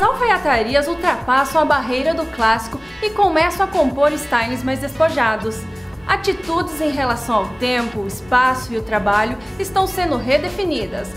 alfaiatarias ultrapassam a barreira do clássico e começam a compor styles mais despojados. Atitudes em relação ao tempo, o espaço e o trabalho estão sendo redefinidas.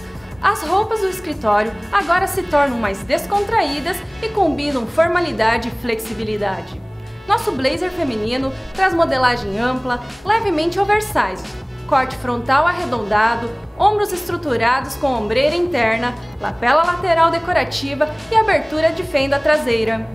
As roupas do escritório agora se tornam mais descontraídas e combinam formalidade e flexibilidade. Nosso blazer feminino traz modelagem ampla, levemente oversized, corte frontal arredondado, ombros estruturados com ombreira interna, lapela lateral decorativa e abertura de fenda traseira.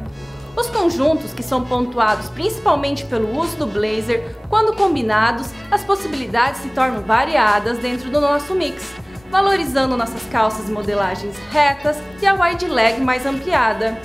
Os conjuntos, que são pontuados principalmente pelo uso do blazer, quando combinados, as possibilidades se tornam variadas dentro do nosso mix, valorizando nossas calças e modelagens retas e a wide leg mais ampliada.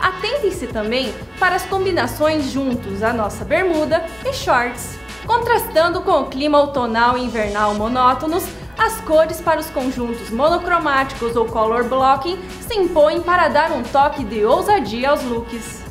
Atentem-se também para as combinações juntos à nossa bermuda e shorts. Contrastando com o clima outonal e invernal monótonos, as cores para os conjuntos monocromáticos ou color blocking se impõem para dar um toque de ousadia aos looks.